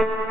you.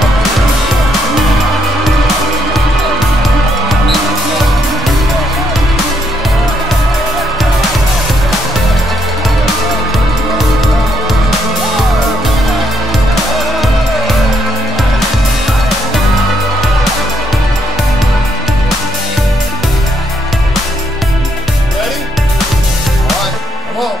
Come on.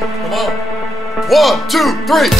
Come on. One, two, three.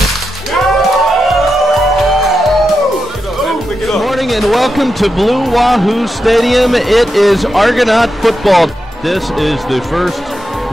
Good morning and welcome to Blue Wahoo Stadium. It is Argonaut football. This is the first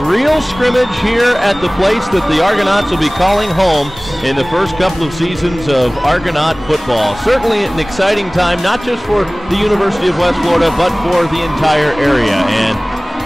real scrimmage here at the place that the Argonauts will be calling home in the first couple of seasons of Argonaut football. Certainly an exciting time, not just for the University of West Florida, but for the entire area. And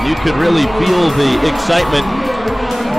you could really feel the excitement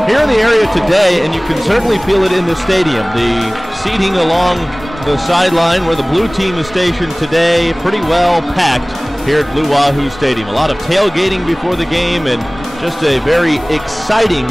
here in the area today, and you can certainly feel it in the stadium. The seating along the sideline where the blue team is stationed today, pretty well packed here at Blue Wahoo Stadium. A lot of tailgating before the game, and just a very exciting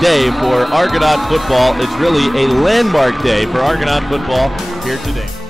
day for Argonaut football. It's really a landmark day for Argonaut football here today.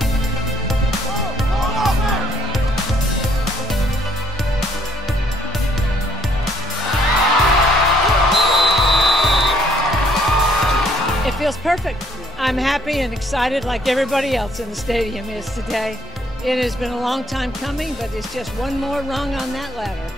Feels perfect. I'm happy and excited like everybody else in the stadium is today. It has been a long time coming, but it's just one more rung on that ladder.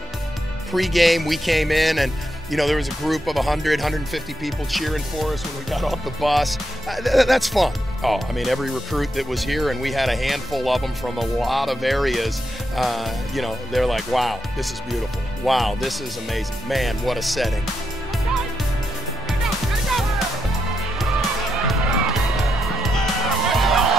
Pre-game, we came in and you know there was a group of 100, 150 people cheering for us when we got off the bus. Uh, that's fun. Oh, I mean every recruit that was here, and we had a handful of them from a lot of areas. Uh, you know, they're like, "Wow, this is beautiful. Wow, this is amazing. Man, what a setting."